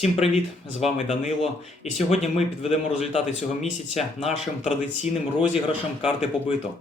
Всім привіт! З вами Данило. І сьогодні ми підведемо результати цього місяця нашим традиційним розіграшем карти побиту.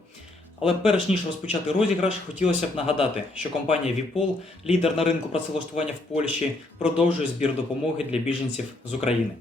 Але перш ніж розпочати розіграш, хотілося б нагадати, що компанія Віпол, лідер на ринку працевлаштування в Польщі, продовжує збір допомоги для біженців з України.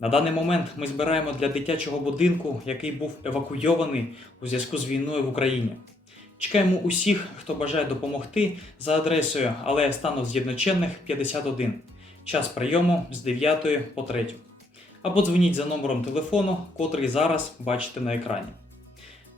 На даний момент ми збираємо для дитячого будинку, який був евакуйований у зв'язку з війною в Україні. Чекаємо усіх, хто бажає допомогти за адресою Алея стану З'єдноченних 51. Час прийому з 9 по 3. Або дзвоніть за номером телефону, котрий зараз бачите на екрані.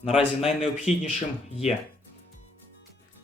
Наразі найнеобхіднішим є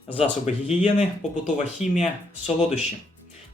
засоби гігієни, побутова хімія, солодощі.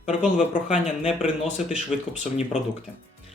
Переконливе прохання не приносити швидко псовні продукти.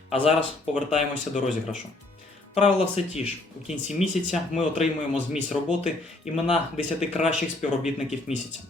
А зараз повертаємося до розіграшу. Правила все ті ж. У кінці місяця ми отримуємо з місць роботи імена 10 кращих співробітників місяця.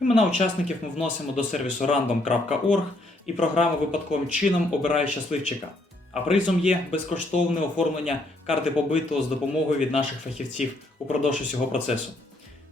Імена учасників ми вносимо до сервісу random.org і програма випадковим чином обирає щасливчика. А призом є безкоштовне оформлення карти побиту з допомогою від наших фахівців упродовж усього процесу.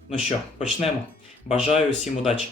Ну що, почнемо. Бажаю всім удачі!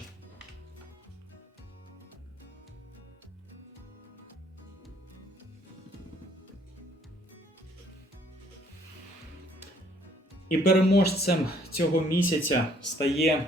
І переможцем цього місяця стає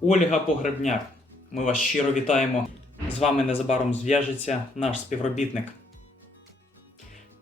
Ольга Погребняк. Ми вас щиро вітаємо. З вами незабаром зв'яжеться наш співробітник.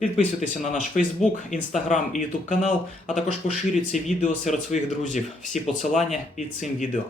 Підписуйтеся на наш Facebook, Instagram і YouTube канал, а також поширюйте це відео серед своїх друзів. Всі посилання під цим відео.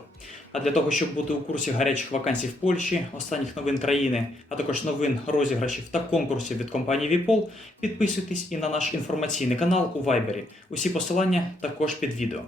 А для того, щоб бути у курсі гарячих вакансій в Польщі, останніх новин країни, а також новин розіграшів та конкурсів від компанії Vipol, підписуйтесь і на наш інформаційний канал у Viber. Усі посилання також під відео.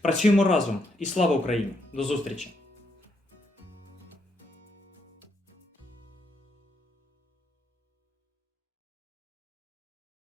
Працюємо разом і слава Україні! До зустрічі!